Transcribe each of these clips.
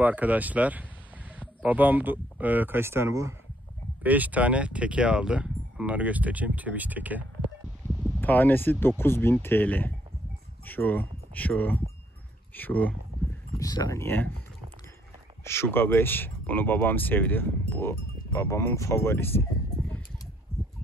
Merhaba arkadaşlar. Babam e, kaç tane bu? 5 tane teke aldı. Bunları göstereceğim. Çeviş teke. Tanesi 9000 TL. Şu, şu, şu. Bir saniye. Şuga 5. Bunu babam sevdi. Bu babamın favorisi.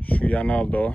Şu Yanaldo.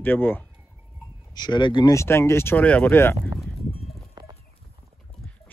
Bir de bu. Şöyle güneşten geç oraya buraya.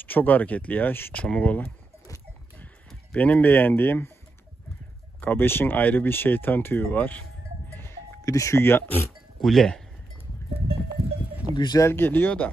Çok hareketli ya şu çamur olan. Benim beğendiğim Kabeş'in ayrı bir şeytan tüyü var. Bir de şu ya kule. Güzel geliyor da.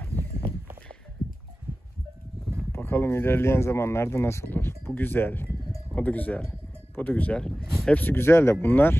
Bakalım ilerleyen zamanlarda nasıl olur. Bu güzel. O da güzel. Bu da güzel. Hepsi güzel de bunlar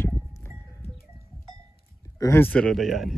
ön sırada yani.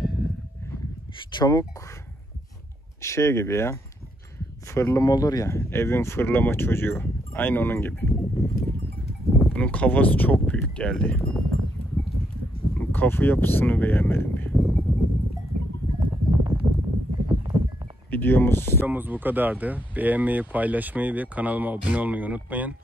Şu çamuk şey gibi ya. Fırlım olur ya. Evin fırlama çocuğu. Aynı onun gibi. Bunun kafası çok büyük geldi. Bunun kafa yapısını beğenmedim. Videomuz, videomuz bu kadardı. Beğenmeyi, paylaşmayı ve kanalıma abone olmayı unutmayın.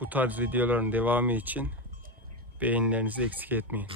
Bu tarz videoların devamı için beğenilerinizi eksik etmeyin.